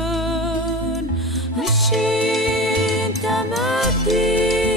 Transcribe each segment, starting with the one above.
فان نشين تمديث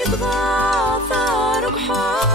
يتغاثر بحام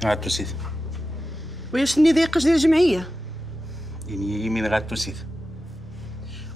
تسيد وياش ني ضيقش ديال الجمعيه يعني يمين غاد تسيد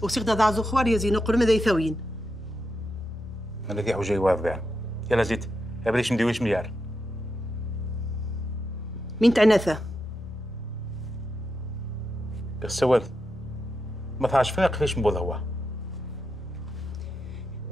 وسيغ ضاع زو خوار يزينو قرم ذا يثاوين أنا ذي حوجه واضح يلا زيد يا بريش مديويش مليار مين تعناثه السواد ما ثاش فينا كيفاش نبوظ هو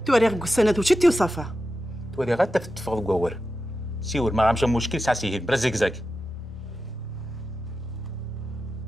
تواري غو السنة وشتي وصافا توري غاد تفض قوور سيور ما غامش مشكل ساعة سيهين برزيك زاك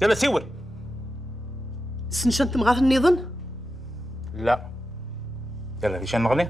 يلا سيور. سنشنت مغاث النظن؟ لا. يلا ليش نغني؟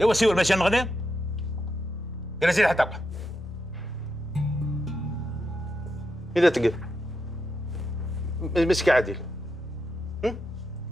يوا سيور باش نغني؟ يلا زيد حتى أقوى. إذا تقل. مسك عادل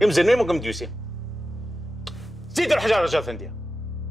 يمزن ميمو ديوسي؟ زيد روح جار رجال ثندية.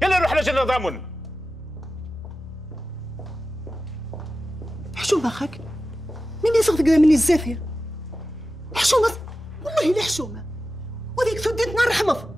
يلا روح لجنة ضامن حشومة خاك مين يصغ تقدر مني الزافية حشومة والله لا حشومة. وذيك ثديت نار رحمة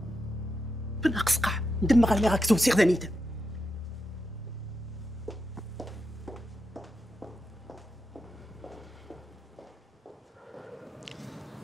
بالناقص قاع ندمغ على ميغاك توسي غدانيتا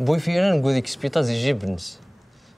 بوي فيران قوديك سبيطاز يجيب بنس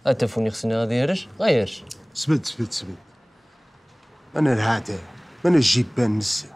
اتفوني خصني غادي يرش؟ غيرش. سبت سبت سبت أنا الهاده أنا الجبان نسا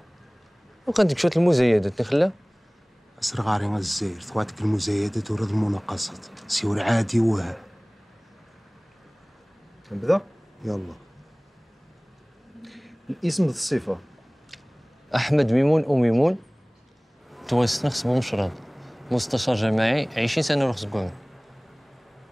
وقدك شوية المزايدات نخلا اسر غاري الزير ثواتك المزايدات ورد المناقصات. سيور عادي وها. نبدأ؟ يلا. الاسم ذا الصفة. أحمد ميمون أو ميمون. توسط نخص بمشرب مستشار جماعي 20 سنة رخص قوم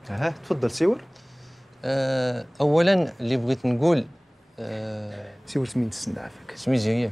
ها تفضل سيور. أه اولا اللي بغيت نقول أه سيور سمين تسنى عافاك سميتي هي أه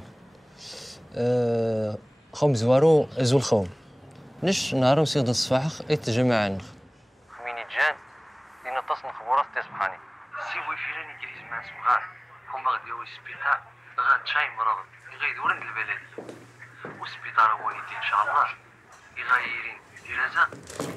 خوم زوارو ازو الخوم نش نهارو سيغ الصفاح ايت جماعة نخ خميني جان لين تصن خبورات تصبحاني سيبوي فيران يجري زمان صغار هما غاديو السبيطار غاد شاي مرض يغيد ورن البلدية والسبيطار هو يدي إن شاء الله. يغايرين دراسة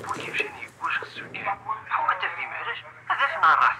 بوكي مشاني يقوش خصو يدير حما تفهيم علاش؟ هذا في نهار راح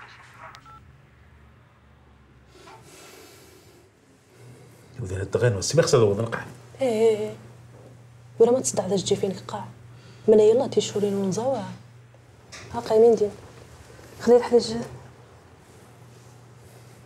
وذا الدغين والسبي خصها ذو نقع إيه ورا ما تصدع ذا تجي فينك قاع من يلا تيشورين ونزوا ها قايمين دين حدا الجهد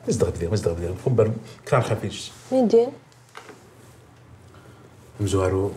مزدغ بدير مزدغ بدير خبر كلام خفيش مين دين مزوارو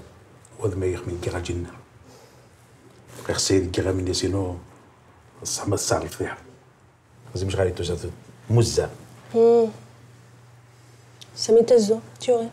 وذ ما يخمين كي غاجينا غير سيد كي غامين يسينو الصح ما تسعر الفضيحة لازم مش غادي توجد مزة. سمي تزو تيوغي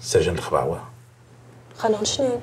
سجن الخباوة خانا شنو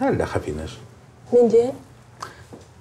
لا خفيناش مين دين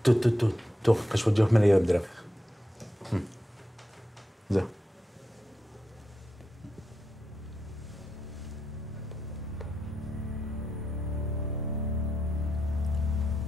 تو تو تو تو كاش وديوه من أيام درافيق زين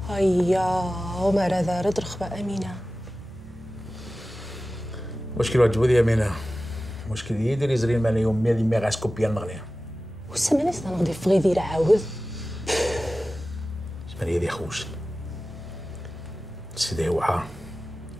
هيا وما ذا رد رخبة أمينة مشكل واجبو دي يمينة مشكل يدير يزري مانا يوم ميالي مي غاس كوبيا نغنيها وسما ناس نغدي في غيدي عاود؟ زمان يدي خوش. سيدي وعا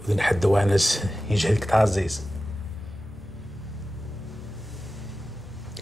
وذن حد وانس يجهلك تعزيز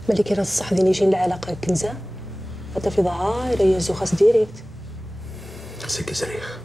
ملي راه الصح دين يجي العلاقة كنزة هذا في ظهار يزو خاص ديريكت. خسك زريخ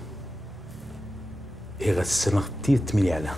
إيه غتسنغ تير تميني على.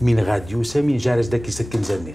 من غاد يوسى من جارس داك يسكن زني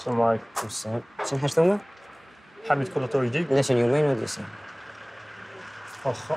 السلام شنو حاجة هما؟ حامد كل طول يجي لا شي اليومين ولا سنة واخا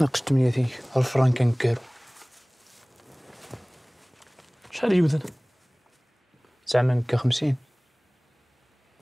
ناقص 8 الفران كان كارو شحال يوزن زعما مكا 50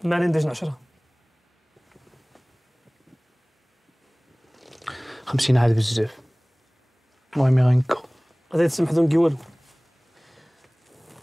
ما علي ندير 10 50 عاد بزاف. المهم غنكو. غادي تسمح دون والو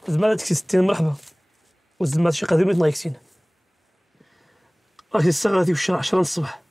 زعما تكسي 60 مرحبا. وزعما شي قادر ما يكسين راك الساعة في الشارع 10 الصباح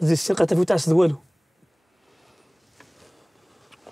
زيد 60 قاتا في تعس والو.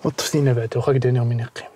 وطفتينا بعد واخا كداني من يقيم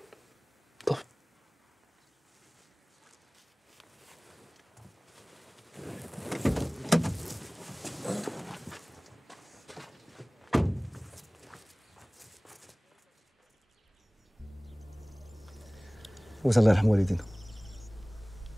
موسى الله يرحم والدينا.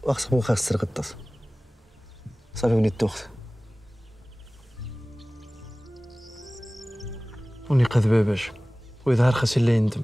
واخصك مو خاص تسرق الطاس صافي وليت توخت وني قذبه باش. ويظهر خاص الا يندم.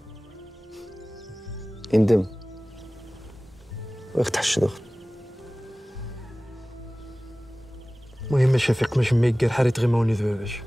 يندم؟ ويقطع الشدوخ المهم شفيق باش ما يقال حريت غير موني ذبا باش.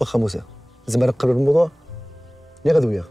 واخا موسى زعما قبل الموضوع؟ يا غدو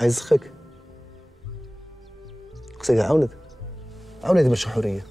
وياه عايز خك خصك عاونك عاوني باش حرية.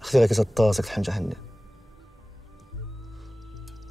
أختي غير كيسات طاسك تحن جهنم.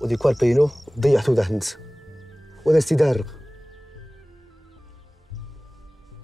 وديك البينو ضيعتو ده هند وأنا استدارق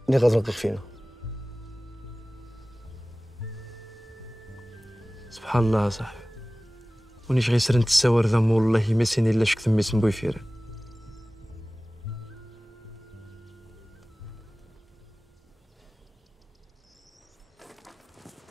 ملي غترقق فينا. سبحان الله صاحبي. ونيش غيسر السوار ذا والله ما سيني إلا شك ثميت بوي فيرا.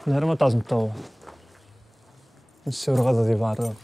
نهار ما طاز مطوع السور غادا دي بارا.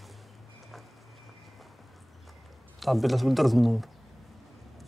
طاب بلا تبدرت النور.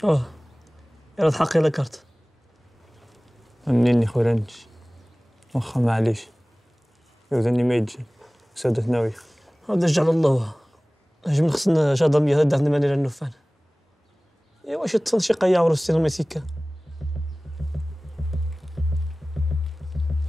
آه يلا تحقي لا كارت. منين خويا نمشي واخا معليش. يوزني ما يجي. سادة ناوي هذا جعل الله أجي من خصنا شادا مية هذا عندنا ماني النفان ايوا واش تصل قيا ورستي المسيكا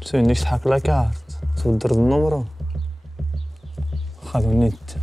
سينيش تحق لا كارت تبدر النمرة خذوا النت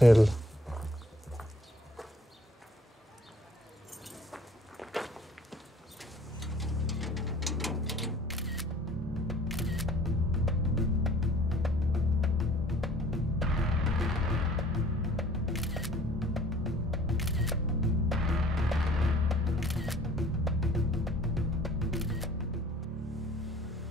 خير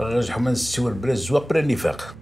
الراجل حمان السوار بلا الزواق بلا النفاق.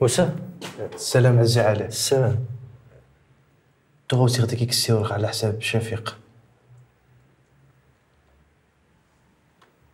موسى؟ السلام عزي عليه السلام. تغوتي غداك السيور على حساب شفيق.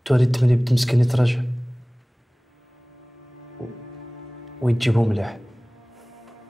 توري الثمانية بنت مسكين يتراجع. ويتجيبو مليح.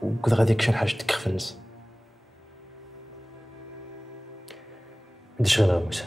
وكذا غادي كشان حاجة تكخف الناس مديش غير موسى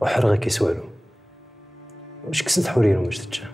وحر غير كيسوالو. واش كسنت حورينو باش تتجاه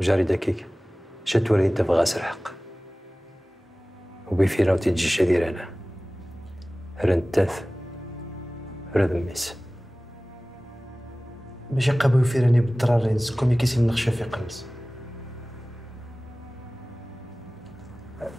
وجاري داكيك شات ولي انت بغا سرحق وبيفينا وتيجي شدير أنا رنتاث. رد ميس باش يقابو يفيراني بالدراري نزكم يكيسي من شفيق الناس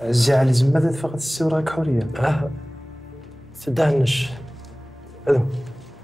عزي علي زعما ذات فقط السيور راك حورية. آه. تدهنش هذا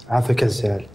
عافاك عزي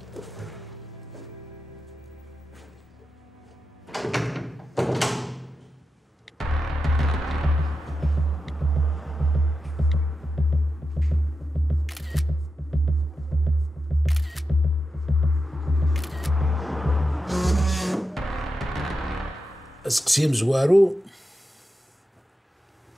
علي سقسي مزوارو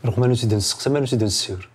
رغم ما نسيد نسقسى ما نسيد نسير.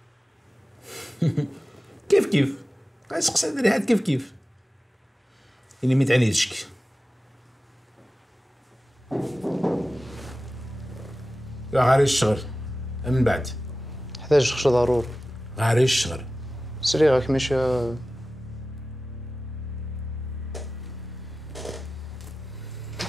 كيف كيف؟ قاعد سقسي دري هاد كيف كيف؟ اني ميت عليه تشكي لا غاري الشغل من بعد؟ حتاج خش ضروري. غاري الشغل. سري غاك ماشي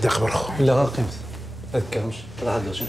دا خبر خو لا غا قيمت. هكا مش راه عاد شنو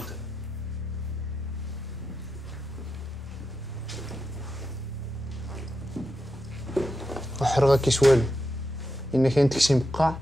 وحرغا كيس والو إن كاين تكسي مقاع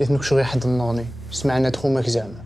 يثنك شغي حد النوني. سمعنا تخومك زعما.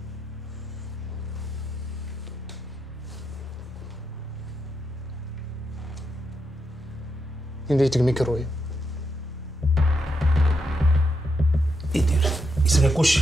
نديتك ميكرويا يدير. يسرى كلشي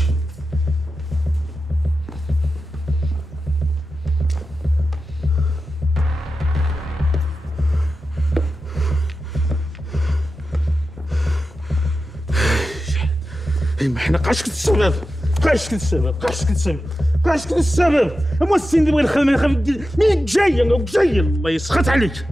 اي ما حنا قاش كنت السبب؟ قاش كنت السبب؟ قاش كنت السبب؟ قاش كنت السبب؟ اما السين اللي بغى يخدم يخاف مين جاي؟ جاي. الله يسخط عليك.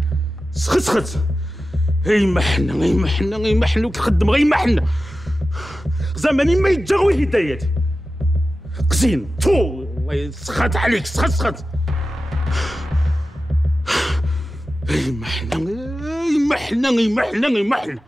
سخط سخط. اي ما حنا اي ما حنا اي ما حنا وكيخدم غير ما حنا. زماني ما يتجاوي هدايات قزين تو. الله يسخط عليك. سخط سخط. اي ما حنا اي ما حنا اي ما حنا اي ما حنا.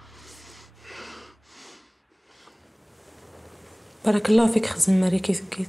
بارك الله فيك خزن ماري كي ثكيت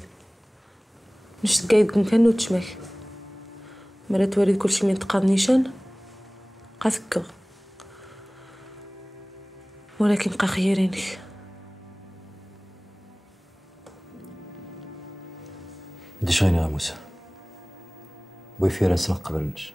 مش تقايد قم كان وتشمك مرة توريد كلشي من تقاد نيشان؟ بقا ثكغ ولكن بقى خيرينك ديش غيني غا موسى. بوي في راسنا قبلنش.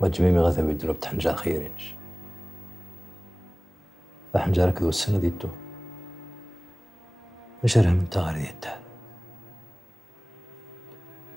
وجميمي غادا ويدلو بتحنجا خيرينش حنجا ركضو السنة ديتو. مش راه من تغاري ديتا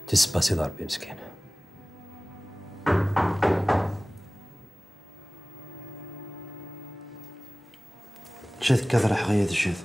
تسباسي ضربي مسكين. شاد كثر حقية الشاد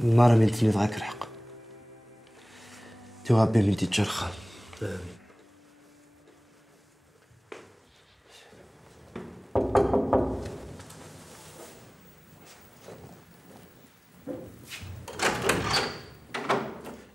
المرة من تني ضغاك الحق تو ربي من تتجرخة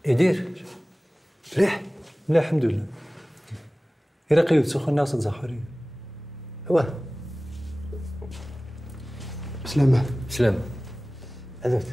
يدير. مليح. مليح الحمد لله. إلا قيود سخن ناس تزخرين هو بسلامة سلام عذوت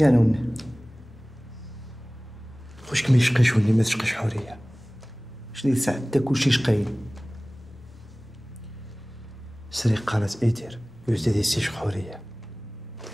يا نوني. يشقيش واللي ما تشقيش حورية. شنو سعدتك كلشي شقاين سري قالت ايدير يوزد دي سيش حورية.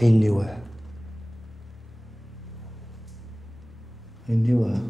إني واه إني واه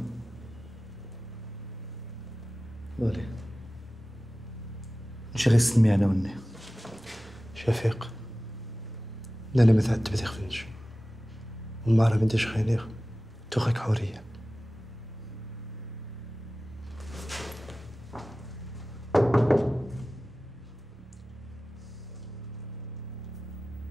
والي نشي غير سمي أنا وني شفيق. لا لا ما تعتب تخفنش المارة من ديش خينيغ توخك حورية.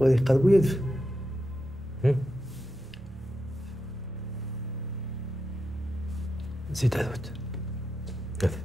وهذه قلبه يدف زيد عذوت يدف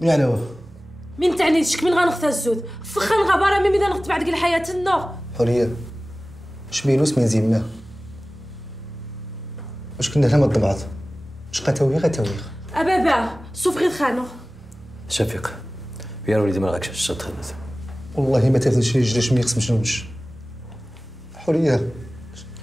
يعني هو؟ من تعني تشك من غنخت الزود؟ سخن غبارة ميمي دا نخت بعد الحياة النار حورية اش بينوس من زيمنا واش كنا هنا الضبعات؟ اش قتوي غتويغ أبابا سوف غير خانو. شفيق يا وليدي ما راكش الشط خدمت والله ما تفضل شي جلاش ما يقسم شنوش حورية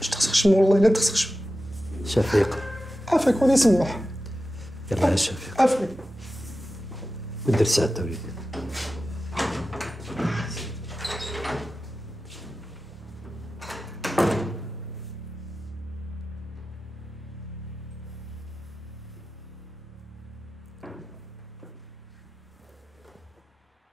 اش تخسخش والله لا تخسخش شفيق. عافاك ولي سمح يلا يا شفيق. عافاك ودير سعادة وليدي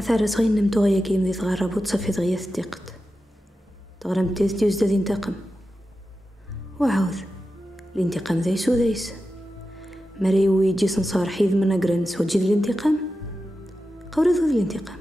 أثار صغير نمتو غيا كيم ذي تغرب وتصفي غيا تغرم تيز تيوز دا ينتقم. وعاود. الانتقام ذايس مري ويجي سنصار حيذ من أقرنس وجيذ الانتقام. قوري ذو الانتقام.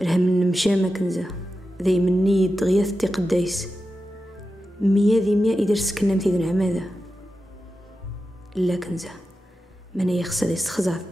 رهم نمشى ما كنزا. ذي من نيد غيا ثديق دايس. مية ذي مية إدر سكنام ذي ذن عماذا لا كنزا. من يخسى ذي استخزاذ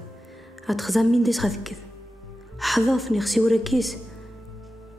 هتخزام مين ديس غاذكذ حظاظ نغسي وراكيس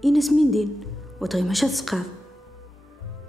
إنس مين دين؟ وتغي مشا تسقاض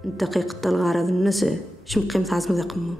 دقيق الغرض الناس شمقيم تعزم ذا قمو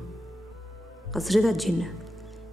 قصري ذا جنة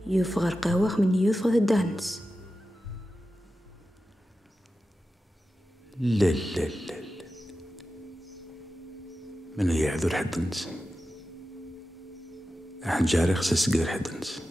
يوف غير قهوة من يوف غير الدهنس لا لا لا لا. من يعذر حدنس أحد جاري خصيص قدر حدنس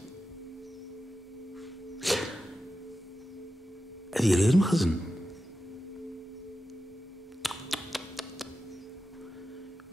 هذه غير المخزن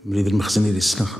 مريد المخزن اللي السنخ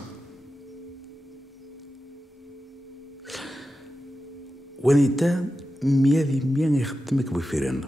ونيتا مية ذي مية يخدمك بفيران.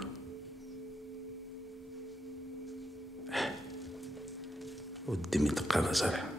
ودي من تقانا صالح.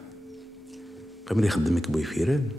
قبل يخدمك بويفيران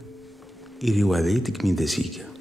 إيري وعديتك من داسيكا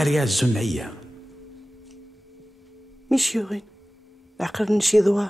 غاريا الزنعية. مش يوغين العقل نشي ذوا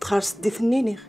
تخارس دي ثنينيغ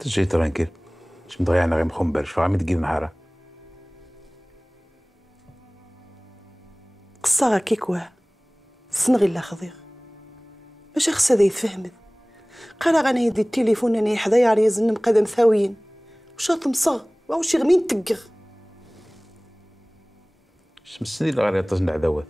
تجي ترانكيل. مش مضيعنا غير مخنبر؟ شو عم تجيب نهارا قصة كيك واه. صنغي لا خضيغ. باش خص هذا يتفهمد قال غانا يدي التليفون أنا حدايا على يزن مقدم ثاويين وشاط مصغ واوش غمين تقغ. سمسني اللي غير يطزن عداوات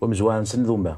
ومزوان سن ذوما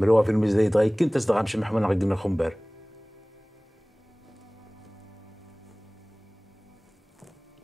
مروة في المزدي غاي كنت تصدق مش محمد غير قلنا خنبر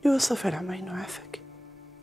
يوسف العمين وعافاك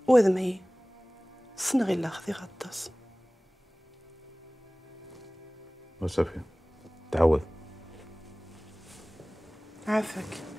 وهذا ما هي صنغي لا خذي غطاس وصافي تعود. عافاك.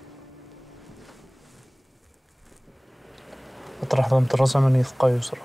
أطرح ضمت الرزع من يثقى يسرى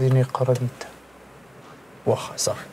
ذيني قرد انت واخا صافي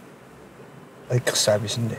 هيك الساعة بسندي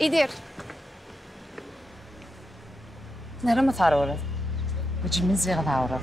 يدير نهار ما تعرورت وتجمن زي غتعورت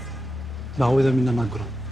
معوذة منا ناقرا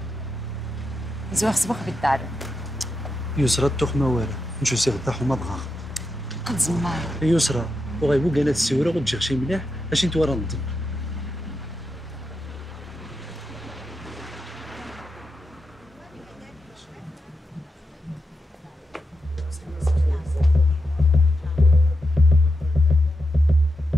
Zorg ze في الدار يسرى تخمه والو. نشوف سير غدا وما بغا كتزمر يسرى. وغيبو قالت السيوره وتجي مليح. اش نتورى نضرب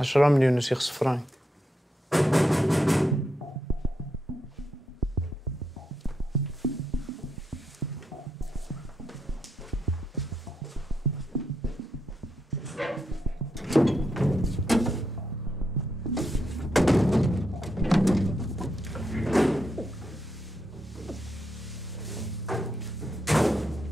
10 مليون وشي خصفراني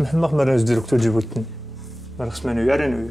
سمح لنا ما راز ديركتو جيبوتن ما راس ما نويار نوير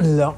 لا.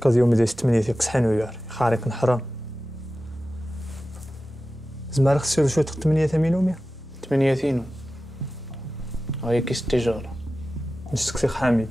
قد يوم ديال ثمانية تيقصحن ويار خارق نحرم. زعما خص يسير شوية ثمانية ثمينو مية. ثمانية ثينو هاي كيس التجارة. نسقسي حميد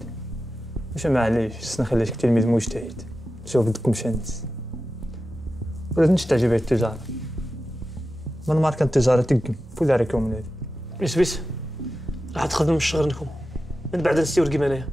واش معليش خصنا نخليك تلميذ مجتهد. نشوف دكم شانس ولازم تعجب التجارة من ماركة التجارة تقم في ذلك يوم نادي بيس بيس راح تخدم الشهر نكون من بعد نسيو رقم انايا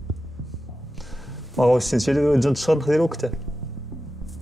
ما هو السنسيل جد شهر نخدي له كتاب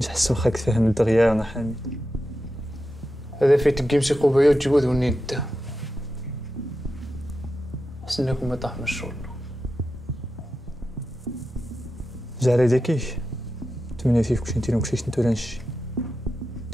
نحس وخاك فهم الدغيا أنا حامد هذا في تقيم شي قبية وتجيبو ذوني الدا حسناكم ما طاح من الشغل جاري ديكيش تمنيتي فيك كلشي نتينا وكلشي شنتو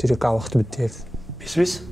تيري كاع وقت بالديرت بيس بيس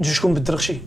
نجي جوجكم بالدرخشي.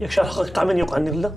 ياك شحال حقك طعمن يوقع لا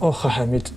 واخا حميد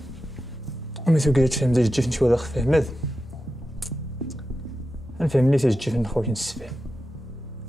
أمي سو قلت تفهم زي جيف نشوف داخل فيه ماذا؟ نفهم لي تجيف نخوي نسفهم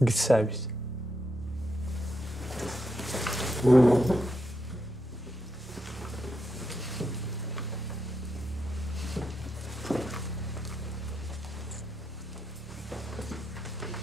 قلت ثابت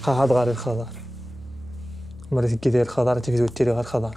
قاعد غير الخضار. مرة كي داير الخضار تفيدو تيري غير الخضار.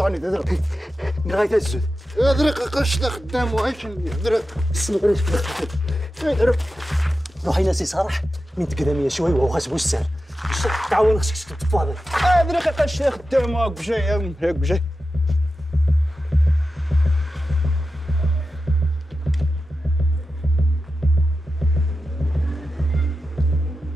تعني تدرك نغاية الزود اذرق قشطة خدام وعيش اذرق السنغريت اذرق روحي ناسي صراح من تقدامي شوي وهو خاص السهل تعاون؟ خصك تفاضل اذرق قشطة خدام وعيش اذرق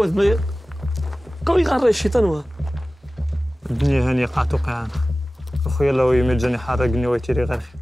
كوا دماير قوي غير الشيطان هو. الدنيا هاني قاع توقيعان أخويا الله يمد جاني حرقني ويتيري غرخي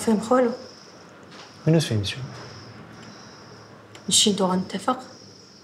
وفهم خولو من وش فهمت شو؟ نشدو غنتفق.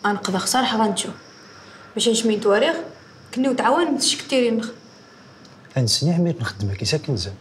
غنقضي خسارة غنتشوف باش نشمي تواريخ كني وتعاون متش كتير نخ انسني عمير نخدم كي ساكن زين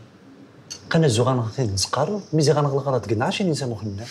قنا زو غنغطي نسقارو ميزي غنغلق راه تقنا عشان نسى مخنا؟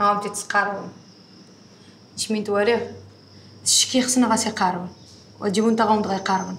ها بدي تسقارون نشمي تواريخ الشكي خصنا غاسي قارون وتجيبو نتا غوند غي قارون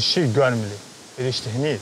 كلشي كاع ملي ريش تهنيد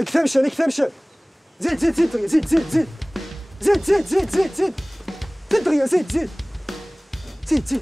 اكتب شان اكتب شان زيد زيد زيد دغيا زيد زيد زيد زيد زيد زيد زيد زيد زيد دغيا زيد زيد زيد زيد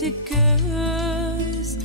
تكاس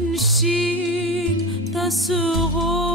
نشين تسغونت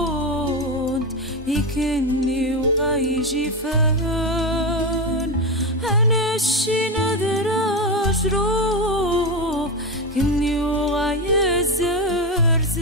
يكني وغايجي فان أنا الشين ذرا شروف كني وغاي زرزان.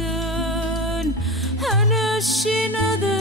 أنا الشين ذرا